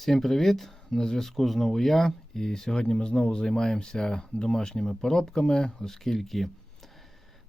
Всім привіт! На зв'язку знову я. І сьогодні ми знову займаємося домашніми поробками, оскільки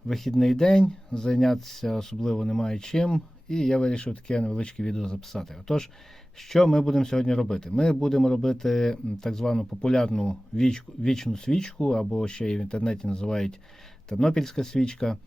вихідний день, зайнятися особливо немає чим. І я вирішив таке невеличке відео записати. Отож, що ми будемо сьогодні робити? Ми будемо робити так звану популярну вічку, вічну свічку, або ще її в інтернеті називають тернопільська свічка.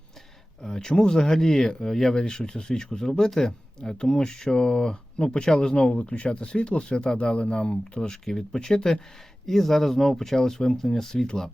Е, Чому взагалі е, я вирішив цю свічку зробити? Е, Тому що ну, почали знову виключати світло, свята дали нам трошки відпочити, і зараз знову почалось вимкнення світла.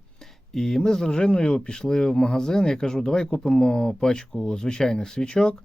І ми з дружиною пішли в магазин. Я кажу, давай купимо пачку звичайних свічок,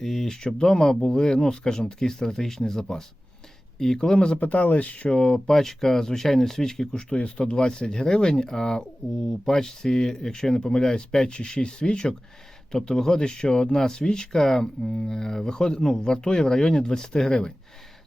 і щоб вдома були, ну, скажімо, такий стратегічний запас. І коли ми запитали, що пачка звичайної свічки коштує 120 гривень, а у пачці, якщо я не помиляюсь, 5 чи 6 свічок, тобто виходить, що одна свічка виходить, ну, вартує в районі 20 гривень.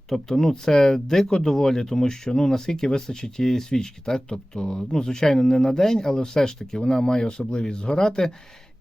Тобто, ну, це дико доволі, тому що ну, наскільки вистачить тієї свічки. Так? Тобто, ну, звичайно, не на день, але все ж таки вона має особливість згорати.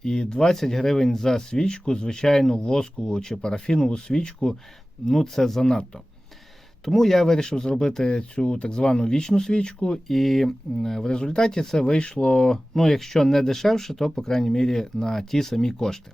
І 20 гривень за свічку, звичайну воскову чи парафінову свічку, ну це занадто. Тому я вирішив зробити цю так звану вічну свічку, і в результаті це вийшло, ну, якщо не дешевше, то, по крайній мірі, на ті самі кошти.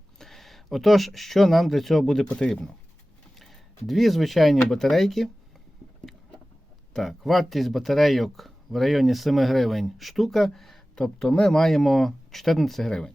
Отож, що нам для цього буде потрібно? Дві звичайні батарейки. Так, вартість батарейок в районі 7 гривень штука. Тобто ми маємо 14 гривень.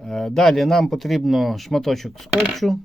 Е, Далі нам потрібно шматочок скотчу.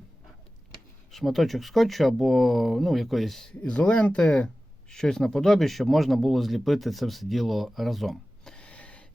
Шматочок скотчу або ну, якоїсь ізоленти, щось наподобі, щоб можна було зліпити це все діло разом.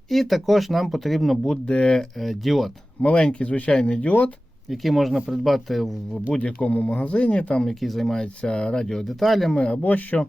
І також нам потрібно буде е, діод. Маленький звичайний діод, який можна придбати в будь-якому магазині, там, який займається радіодеталями або що.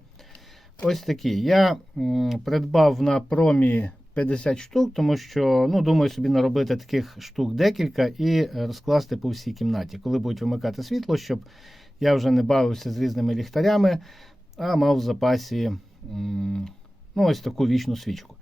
Ось такий. Я придбав на промі 50 штук, тому що ну, думаю собі наробити таких штук декілька і е, розкласти по всій кімнаті, коли будуть вимикати світло, щоб я вже не бавився з різними ліхтарями, а мав в запасі ну, ось таку вічну свічку.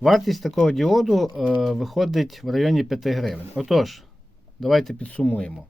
Вартість такого діоду е, виходить в районі 5 гривень. Отож, давайте підсумуємо.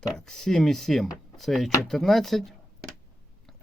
Так, 7,7 це є 14.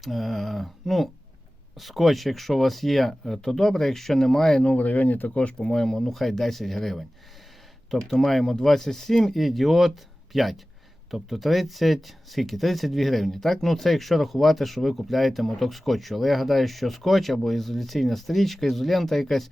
Е, ну, скотч, якщо у вас є, е, то добре. Якщо немає, ну в районі також, по-моєму, ну хай 10 гривень. Тобто маємо 27 і діод 5. Тобто 30, скільки? 32 гривні. Так? Ну це якщо рахувати, що ви купляєте моток скотчу. Але я гадаю, що скотч або ізоляційна стрічка, ізолента якась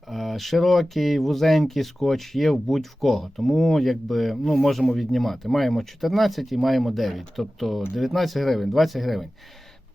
а, широкий, вузенький скотч є в будь-в кого. Тому якби, ну, можемо віднімати. Маємо 14 і маємо 9. Тобто 19 гривень, 20 гривень.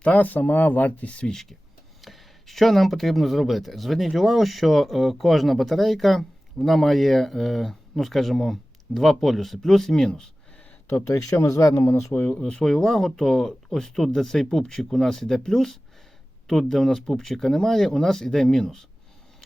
Та сама вартість свічки. Що нам потрібно зробити? Зверніть увагу, що е, кожна батарейка вона має, е, ну скажімо, два полюси, плюс і мінус. Тобто, якщо ми звернемо на свою, свою увагу, то ось тут, де цей пупчик у нас іде плюс, тут, де у нас пупчика немає, у нас іде мінус.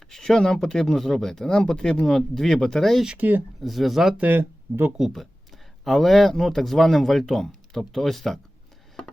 Що нам потрібно зробити? Нам потрібно дві батареїчки зв'язати докупи. Але ну, так званим вальтом. Тобто ось так.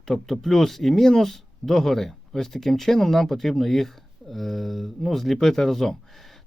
Тобто плюс і мінус догори. Ось таким чином нам потрібно їх е, ну, зліпити разом.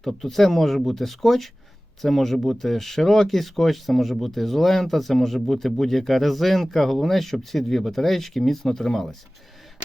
Тобто це може бути скотч, це може бути широкий скотч, це може бути ізолента, це може бути будь-яка резинка. Головне, щоб ці дві батареїчки міцно трималися.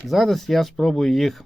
Зараз я спробую їх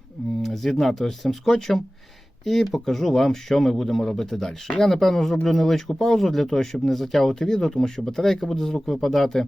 з'єднати ось цим скотчем і покажу вам, що ми будемо робити далі. Я, напевно, зроблю невеличку паузу для того, щоб не затягувати відео, тому що батарейка буде з рук випадати,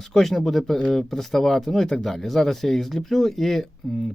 скотч не буде е, приставати, ну і так далі. Зараз я їх зліплю і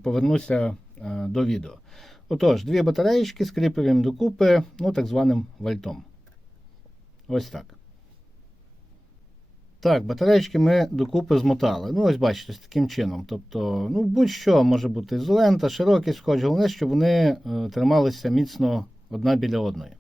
повернуся е, до відео. Отож, дві батареїчки скріплюємо докупи, ну, так званим вальтом. Ось так. Так, батареєчки ми докупи змотали. Ну, ось бачите, ось таким чином. Тобто, ну, будь-що може бути ізолента, широкий скотч, головне, щоб вони е, трималися міцно одна біля одної.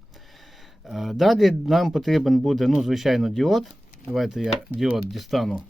Далі нам потрібен буде, ну, звичайно, діод. Давайте я діод дістану.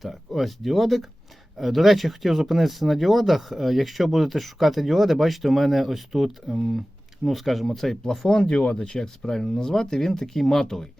Так, ось діодик. Е, До речі, хотів зупинитися на діодах. Е, Якщо будете шукати діоди, бачите, у мене ось тут, ем, ну, скажімо, цей плафон діода, чи як це правильно назвати, він такий матовий.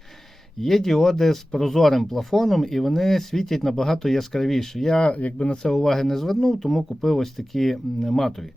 Є діоди з прозорим плафоном, і вони світять набагато яскравіше. Я якби на це уваги не звернув, тому купив ось такі матові.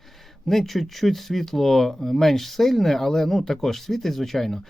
Вони чуть-чуть світло е, менш сильне, але ну, також світить, звичайно.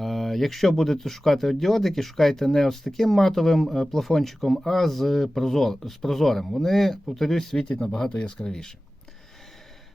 Е, Якщо будете шукати діодики, шукайте не ось таким матовим е, плафончиком, а з, прозор, з прозорим. Вони, повторюсь, світять набагато яскравіше.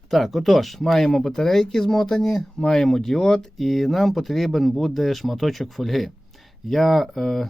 Так, отож, маємо батарейки змотані, маємо діод, і нам потрібен буде шматочок фольги. Я, е,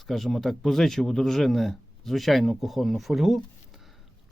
скажімо так, позичив у дружини звичайну кухонну фольгу.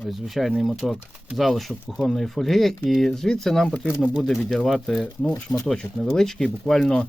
Ось звичайний моток залишок кухонної фольги, і звідси нам потрібно буде відірвати ну, шматочок невеличкий, буквально,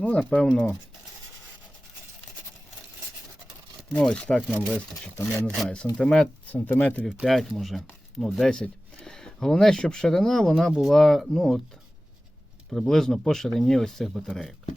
ну, напевно, ну, ось так нам вистачить. Там, я не знаю, сантиметр, сантиметрів 5, може, ну, 10. Головне, щоб ширина вона була ну, от, приблизно по ширині ось цих батарейок.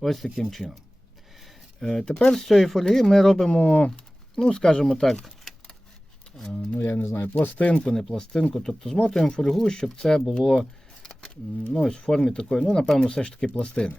Ось таким чином. Е, тепер з цієї фольги ми робимо, ну, скажімо так, е, ну, я не знаю, пластинку, не пластинку. Тобто змотуємо фольгу, щоб це було ну, ось в формі такої, ну, напевно, все ж таки пластини.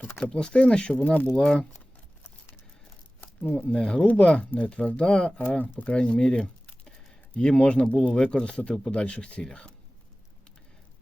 Тобто пластина, щоб вона була ну, не груба, не тверда, а, по крайній мірі, її можна було використати в подальших цілях.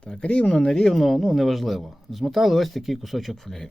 Так, рівно, нерівно, ну, неважливо. Змотали ось такий кусочок фольги.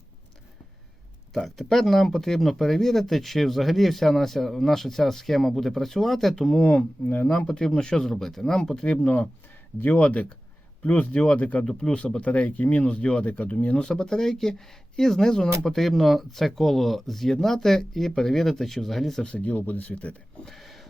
Так, тепер нам потрібно перевірити, чи взагалі вся наша, наша ця схема буде працювати, тому е, нам потрібно що зробити? Нам потрібно діодик плюс діодика до плюса батарейки, мінус діодика до мінуса батарейки. І знизу нам потрібно це коло з'єднати і перевірити, чи взагалі це все діло буде світити.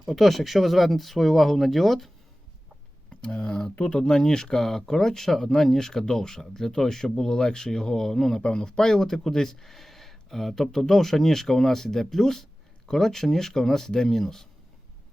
Отож, якщо ви звернете свою увагу на діод, е, тут одна ніжка коротша, одна ніжка довша. Для того, щоб було легше його, ну, напевно, впаювати кудись. Е, Тобто довша ніжка у нас йде плюс, коротша ніжка у нас йде мінус.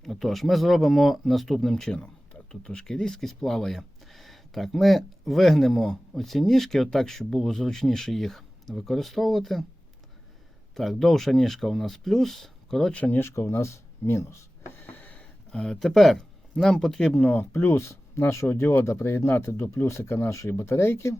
Отож, ми зробимо наступним чином. Так, тут трошки різкість плаває. Так, ми вигнемо оці ніжки, отак, щоб було зручніше їх використовувати. Так, довша ніжка у нас плюс, коротша ніжка у нас мінус. Е, Тепер нам потрібно плюс нашого діода приєднати до плюсика нашої батарейки.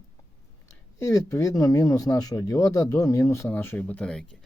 І, відповідно, мінус нашого діода до мінуса нашої батарейки.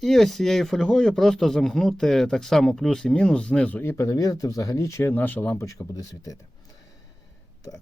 І ось цією фольгою просто замкнути так само плюс і мінус знизу і перевірити взагалі, чи наша лампочка буде світити. Так.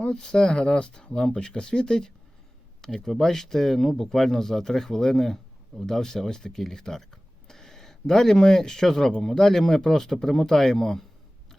От все, гаразд, лампочка світить. Як ви бачите, ну, буквально за 3 хвилини вдався ось такий ліхтарик. Далі ми що зробимо? Далі ми просто примотаємо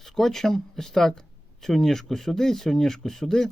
скотчем ось так. Цю ніжку сюди, цю ніжку сюди,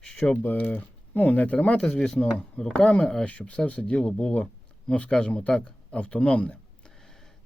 щоб е, ну, не тримати, звісно, руками, а щоб це все діло було, ну, скажімо так, автономне.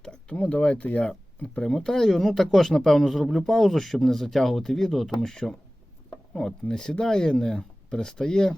Так, Тому давайте я примотаю. Ну, також, напевно, зроблю паузу, щоб не затягувати відео, тому що от, не сідає, не пристає.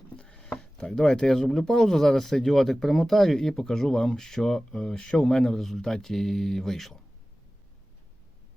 Так, давайте я зроблю паузу. Зараз цей діодик примотаю і покажу вам, що, е, що у мене в результаті вийшло.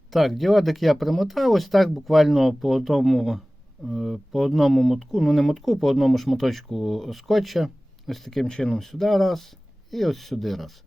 Так, діодик я примотав ось так, буквально по одному, е, по одному мотку, ну не мотку, по одному шматочку скотча. Ось таким чином сюди раз і ось сюди раз.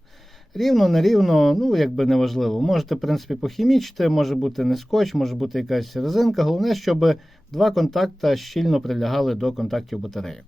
Рівно, нерівно, ну, якби не важливо. Можете, в принципі, похімічити, може бути не скотч, може бути якась резинка. Головне, щоб два контакти щільно прилягали до контактів батарейок.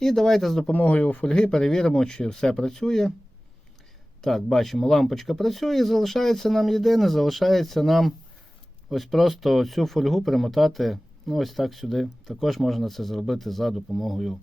І давайте з допомогою фольги перевіримо, чи все працює. Так, бачимо, лампочка працює, залишається нам єдине, залишається нам ось просто цю фольгу примотати ну, ось так сюди. Також можна це зробити за допомогою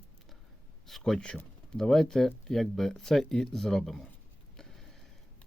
скотчу. Давайте якби це і зробимо.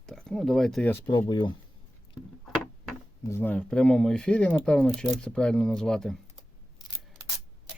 Так, ну давайте я спробую. Не знаю, в прямому ефірі, напевно, чи як це правильно назвати.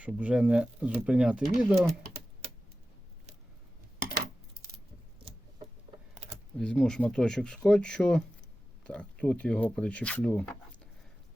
Щоб вже не зупиняти відео. Візьму шматочок скотчу. Так, тут його причеплю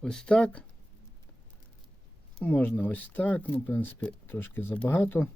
ось так. Можна ось так, ну, в принципі, трошки забагато.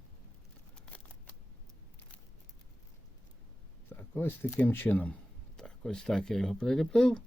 Так, ось таким чином. Так, ось так я його приліпив.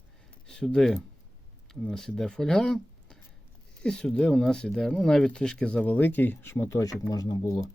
Сюди у нас іде фольга. І сюди у нас іде, ну, навіть трішки завеликий шматочок можна було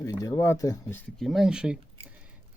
відірвати. Ось такий менший.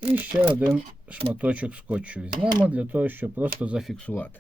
І ще один шматочок скотчу візьмемо для того, щоб просто зафіксувати.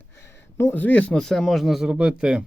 Ну, звісно, це можна зробити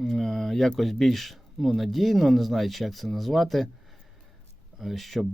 е, якось більш ну, надійно, не знаю, чи як це назвати, е, щоб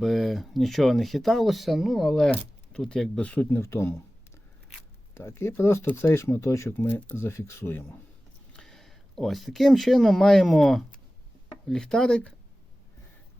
нічого не хиталося, ну, але тут якби суть не в тому. Так, і просто цей шматочок ми зафіксуємо. Ось таким чином маємо ліхтарик.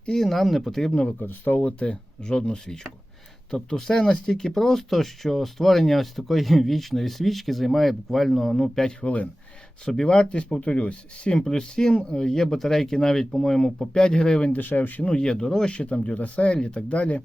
і нам не потрібно використовувати жодну свічку. Тобто все настільки просто, що створення ось такої вічної свічки займає буквально ну, 5 хвилин. Собівартість, повторюсь, 7 плюс 7. е, Є батарейки навіть, по-моєму, по 5 гривень дешевші, ну є дорожчі, там Duracell і так далі.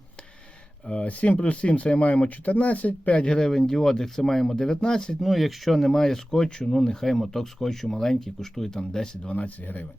Е, 7 плюс 7 це маємо 14, 5 гривень діодик це маємо 19. Ну, якщо немає скотчу, ну нехай моток скотчу маленький коштує там 10-12 гривень.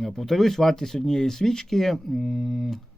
Е, Повторюсь, вартість однієї свічки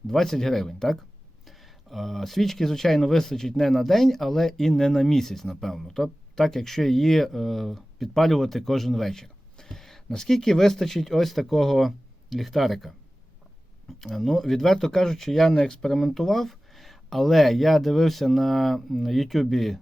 20 гривень, так? Е, Свічки, звичайно, вистачить не на день, але і не на місяць, напевно. Тобто, так, якщо її е, підпалювати кожен вечір. Наскільки вистачить ось такого ліхтарика? Ну, відверто кажучи, я не експериментував, але я дивився на, Ютубі е,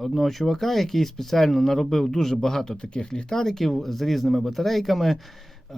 одного чувака, який спеціально наробив дуже багато таких ліхтариків з різними батарейками,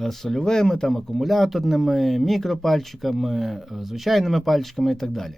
е, сольовими, там, акумуляторними, мікропальчиками, е, звичайними пальчиками і так далі.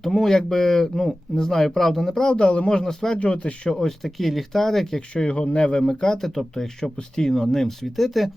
Тому, якби, ну, не знаю, правда, неправда, але можна стверджувати, що ось такий ліхтарик, якщо його не вимикати, тобто, якщо постійно ним світити,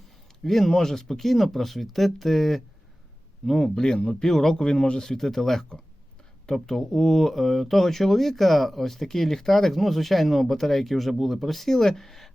він може спокійно просвітити. Ну, блін, ну півроку він може світити легко. Тобто, у е, того чоловіка ось такий ліхтарик, ну, звичайно, батарейки вже були просіли,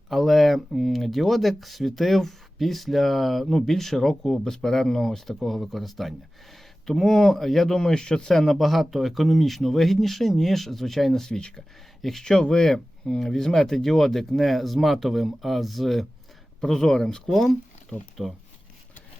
але діодик світив після ну, більше року безперервного ось такого використання. Тому я думаю, що це набагато економічно вигідніше, ніж звичайна свічка. Якщо ви візьмете діодик не з матовим, а з прозорим склом, тобто,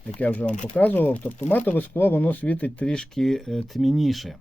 як я вже вам показував, тобто матове скло воно світить трішки е, тьмяніше.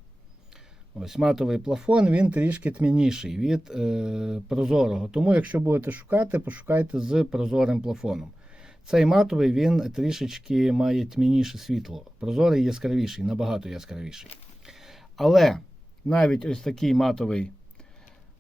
Ось матовий плафон, він трішки тьмяніший від е, прозорого. Тому, якщо будете шукати, пошукайте з прозорим плафоном. Цей матовий він трішечки має тьмяніше світло. Прозорий яскравіший, набагато яскравіший. Але навіть ось такий матовий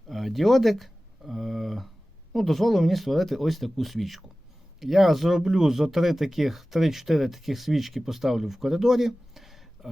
е, діодик е, ну, дозволив мені створити ось таку свічку. Я зроблю зо три таких, 3-4 таких свічки поставлю в коридорі. Е,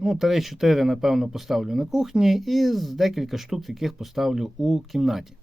Ну, 3-4, напевно, поставлю на кухні, і з декілька штук таких поставлю у кімнаті.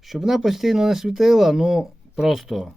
Щоб вона постійно не світила, ну просто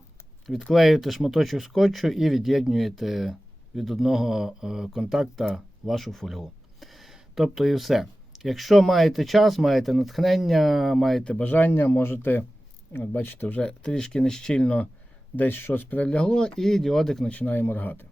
відклеюєте шматочок скотчу і від'єднуєте від одного е, контакта вашу фольгу. Тобто і все. Якщо маєте час, маєте натхнення, маєте бажання, можете, бачите, вже трішки нещільно десь щось прилягло, і діодик починає моргати.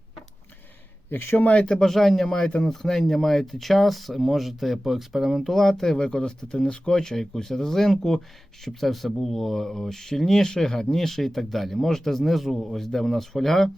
Якщо маєте бажання, маєте натхнення, маєте час, можете поекспериментувати, використати не скотч, а якусь резинку, щоб це все було щільніше, гарніше і так далі. Можете знизу, ось де у нас фольга,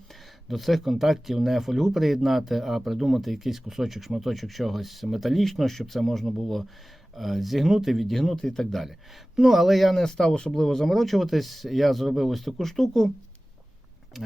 до цих контактів не фольгу приєднати, а придумати якийсь кусочок, шматочок чогось металічного, щоб це можна було е, зігнути, відігнути і так далі. Ну, але я не став особливо заморочуватись. Я зробив ось таку штуку.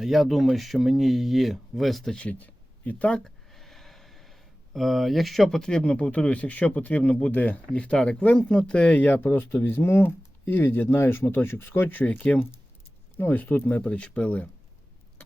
Я думаю, що мені її вистачить і так. Е, Якщо потрібно, повторюсь, якщо потрібно буде ліхтарик вимкнути, я просто візьму і від'єднаю шматочок скотчу, яким ну, ось тут ми причепили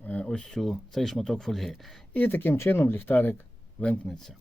е, ось цю, цей шматок фольги. І таким чином ліхтарик вимкнеться.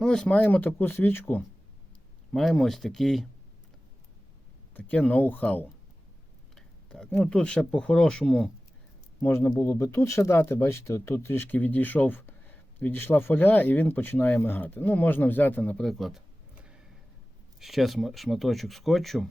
Ну, ось маємо таку свічку. Маємо ось такий, таке ноу-хау. Так, ну тут ще по-хорошому можна було би тут ще дати. Бачите, тут трішки відійшов, відійшла фольга і він починає мигати. Ну, можна взяти, наприклад, ще шматочок скотчу.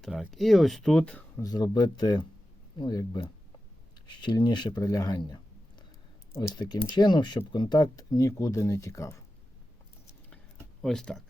Так, і ось тут зробити, ну, якби, щільніше прилягання. Ось таким чином, щоб контакт нікуди не тікав. Ось так.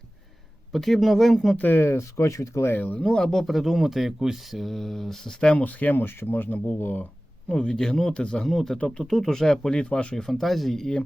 Потрібно вимкнути, скотч відклеїли. Ну або придумати якусь е, систему, схему, щоб можна було ну, відігнути, загнути. Тобто тут уже політ вашої фантазії і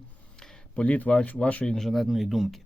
політ ваш, вашої інженерної думки.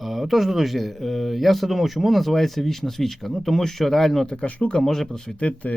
Е, Отож, друзі, е, я все думав, чому називається вічна свічка. Ну, тому що реально така штука може просвітити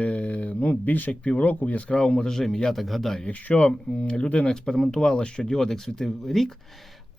ну, більше як півроку в яскравому режимі, я так гадаю. Якщо людина експериментувала, що діодик світив рік,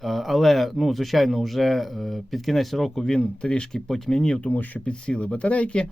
Але, ну, звичайно, вже е, під кінець року він трішки потьмянів, тому що підсіли батарейки.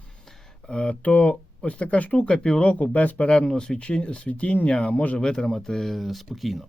Е, То ось така штука півроку без перервного світіння може витримати спокійно.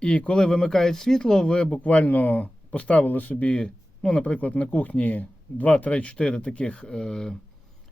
І коли вимикають світло, ви буквально поставили собі, ну, наприклад, на кухні 2, 3, 4 таких е,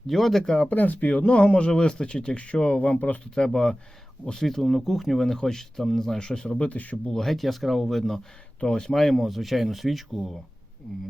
діодика, а в принципі одного може вистачить, якщо вам просто треба освітлену кухню, ви не хочете там, не знаю, щось робити, щоб було геть яскраво видно, то ось маємо звичайну свічку,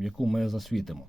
яку ми засвітимо.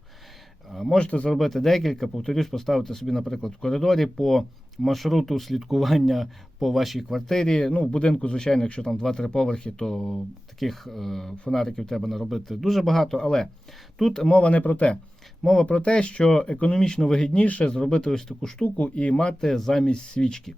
Можете зробити декілька, повторюсь, поставити собі, наприклад, в коридорі по маршруту слідкування по вашій квартирі. Ну, в будинку, звичайно, якщо там 2-3 поверхи, то таких е, фонариків треба наробити дуже багато. Але тут мова не про те. Мова про те, що економічно вигідніше зробити ось таку штуку і мати замість свічки.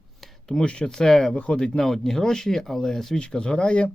Тому що це виходить на одні гроші, але свічка згорає,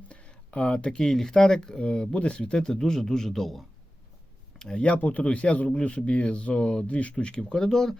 а такий ліхтарик е, буде світити дуже-дуже довго. Е, Я повторюсь, я зроблю собі зо дві штучки в коридор,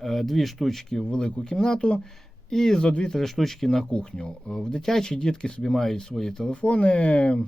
е, дві штучки в велику кімнату і зо дві-три штучки на кухню. В дитячі дітки собі мають свої телефони,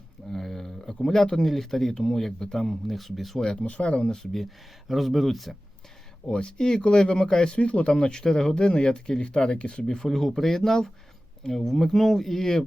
акумуляторні ліхтарі, тому якби там в них собі своя атмосфера, вони собі розберуться. Ось. І коли вимикає світло, там на 4 години я такі ліхтарики собі фольгу приєднав, е, вмикнув і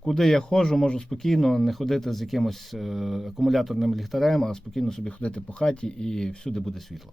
куди я ходжу, можу спокійно не ходити з якимось е, акумуляторним ліхтарем, а спокійно собі ходити по хаті і всюди буде світло.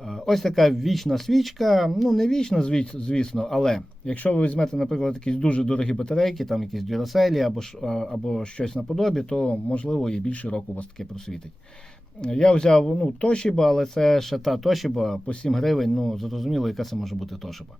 Е, Ось така вічна свічка. Ну, не вічна, звісно, але якщо ви візьмете, наприклад, якісь дуже дорогі батарейки, там якісь Duracell або, або щось наподобі, то можливо і більше року у вас таке просвітить. Я взяв ну, Toshiba, але це ще та Toshiba по 7 гривень. Ну, зрозуміло, яка це може бути Toshiba.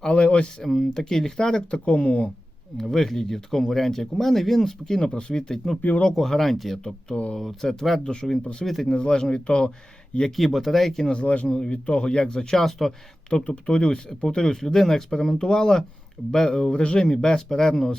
Але ось такий ліхтарик в такому вигляді, в такому варіанті, як у мене, він спокійно просвітить ну, півроку гарантія. Тобто це твердо, що він просвітить, незалежно від того, які батарейки, незалежно від того, як зачасто. Тобто, повторюсь, повторюсь людина експериментувала в режимі безперервного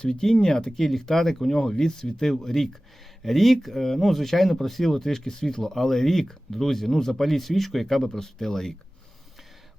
світіння, такий ліхтарик у нього відсвітив рік. Рік, е, ну, звичайно, просіло трішки світло, але рік, друзі, ну запаліть свічку, яка би просвітила рік.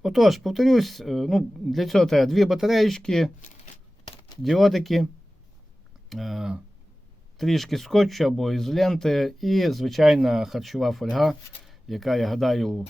Отож, повторюсь, е, ну, для цього треба дві батареєчки, діодики, е, трішки скотчу або ізоленти і звичайна харчова фольга, яка, я гадаю,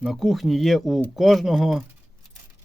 на кухні є у кожного.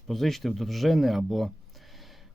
Позичте в дружини або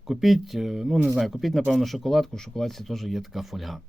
купіть, е, ну не знаю, купіть, напевно, шоколадку. В шоколадці теж є така фольга.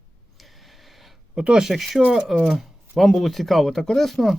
Отож, якщо е, вам було цікаво та корисно,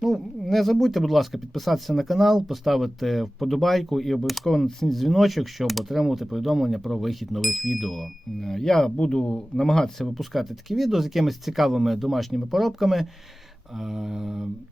ну, не забудьте, будь ласка, підписатися на канал, поставити вподобайку і обов'язково натисніть дзвіночок, щоб отримувати повідомлення про вихід нових відео. Е, Я буду намагатися випускати такі відео з якимись цікавими домашніми поробками. Е,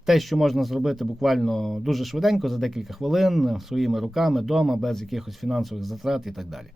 Те, що можна зробити буквально дуже швиденько, за декілька хвилин, своїми руками, вдома, без якихось фінансових затрат і так далі.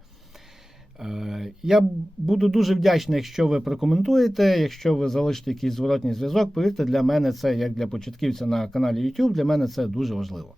Е, Я буду дуже вдячний, якщо ви прокоментуєте, якщо ви залишите якийсь зворотній зв'язок. Повірте, для мене це, як для початківця на каналі YouTube, для мене це дуже важливо.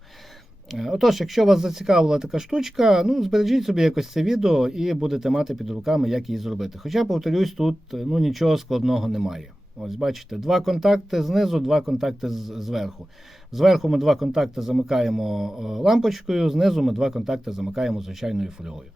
Е, Отож, якщо вас зацікавила така штучка, ну збережіть собі якось це відео і будете мати під руками, як її зробити. Хоча, повторюсь, тут е, ну, нічого складного немає. Ось бачите, два контакти знизу, два контакти зверху. Зверху ми два контакти замикаємо е, лампочкою, знизу ми два контакти замикаємо звичайною фольгою.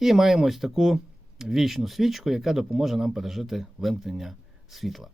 І маємо ось таку вічну свічку, яка допоможе нам пережити вимкнення світла.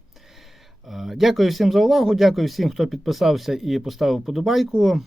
Е, Дякую всім за увагу. Дякую всім, хто підписався і поставив подобайку.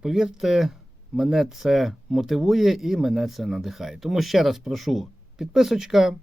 Повірте, мене це мотивує і мене це надихає. Тому ще раз прошу підписочка,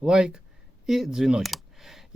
лайк і дзвіночок.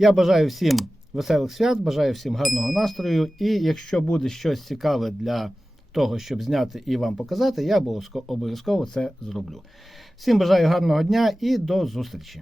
Я бажаю всім веселих свят, бажаю всім гарного настрою. І якщо буде щось цікаве для того, щоб зняти і вам показати, я обов'язково- це зроблю. Всім бажаю гарного дня і до зустрічі!